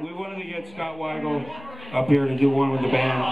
we wanted to get Scott Weigele up here to do one with the band.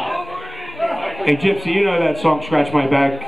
Hey, Gypsy, you know that song "Scratch My Back"?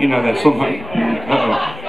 You know that song. Uh-oh.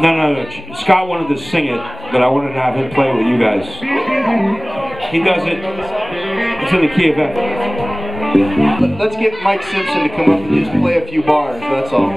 No, no, no. Scott wanted to sing it, but I wanted to have him play with you guys. He does it. It's in the key of F. Let's get Mike Simpson to come up and just play a few bars, that's all.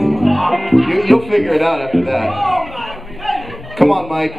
You, you'll figure it out after that. Come on, Mike.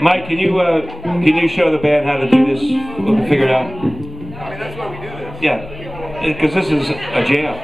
Mike, can you uh, can you show the band how to do this? We'll figure it out. I mean, that's why we do this. Yeah, because this is a jam.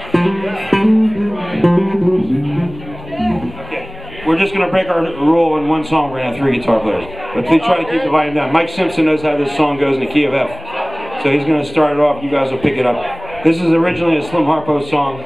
Okay, we're just gonna break our rule in one song. We're gonna have three guitar players, but please try to keep the volume down. Mike Simpson knows how this song goes in the key of F, so he's gonna start it off. You guys will pick it up. This is originally a Slim Harpo song,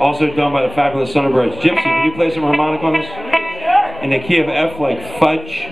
also done by the fabulous Thunderbirds. Gypsy, can you play some harmonic on this? In the key of F, like fudge.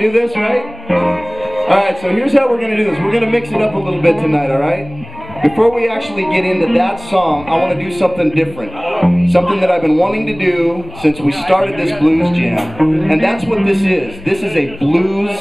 Do this, right? Alright, so here's how we're going to do this. We're going to mix it up a little bit tonight, alright? Before we actually get into that song, I want to do something different. Something that I've been wanting to do since we started this blues jam. And that's what this is. This is a blues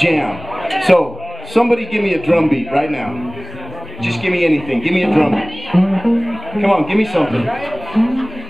jam. So, somebody give me a drum beat right now. Just give me anything. Give me a drum beat. Come on, give me something.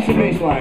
Give me some bass line.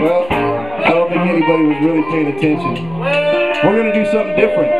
Well, I don't think anybody was really paying attention. We're gonna do something different.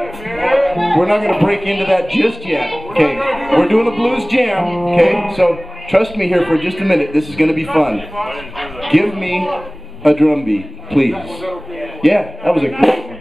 We're not gonna break into that just yet. Okay, we're doing a blues jam. Okay, so trust me here for just a minute. This is gonna be fun. Give me a drum beat, please. Yeah, that was a great one.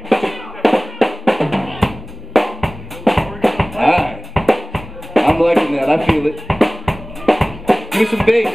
I'm liking that. I feel it. Give me some bass.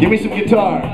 Give me some guitar.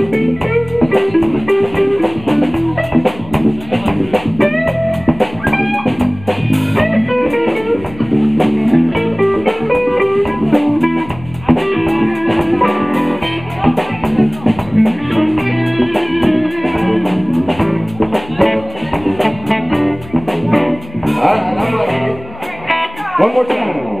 Alright. One more time.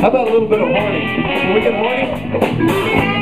How about a little bit of horny? Can we get horny?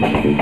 Go.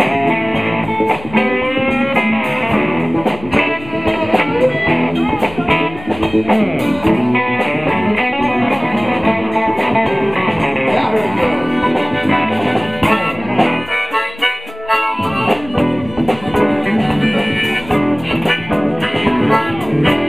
You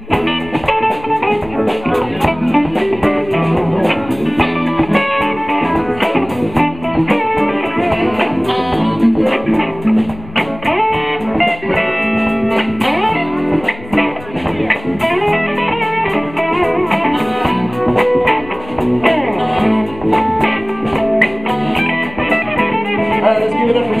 right, let's give it up for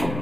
Charles.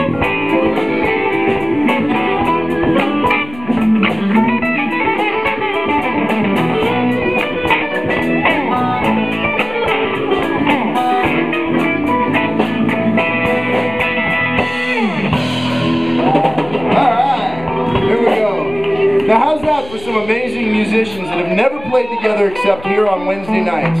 For some amazing musicians that have never played together except here on Wednesday nights?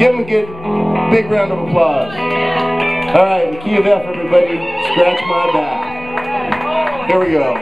Give them a good, big round of applause. Alright, the key of F, everybody. Scratch my back. Here we go.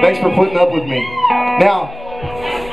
Thanks for putting up with me. Now,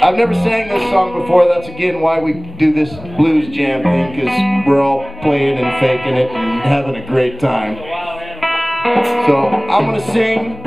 I've never sang this song before. That's again why we do this blues jam thing, because we're all playing and faking it and having a great time. So I'm gonna sing,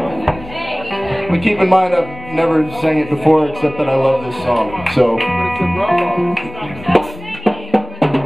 but keep in mind I've never sang it before except that I love this song. So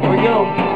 here we go.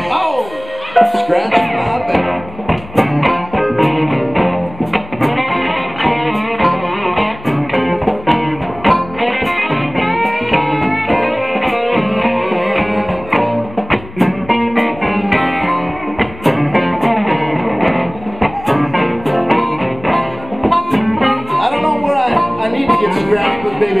Get scratched, but baby,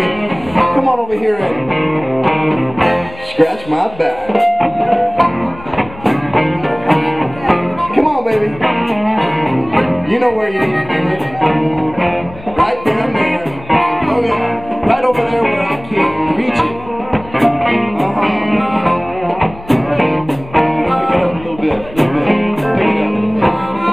come on over here and scratch my back. Come on, baby. You know where you need to it. Right there. Oh yeah. Right over there where I can't reach it.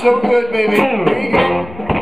So good, baby.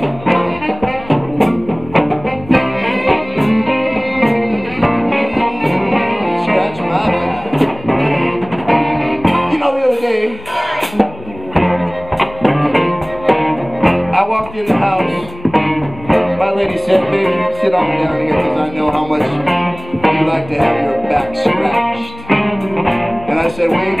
Scratched. And I said, wait,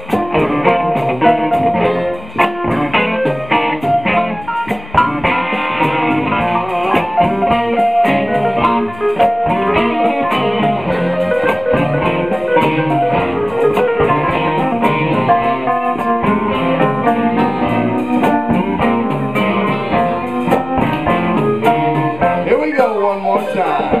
one more time.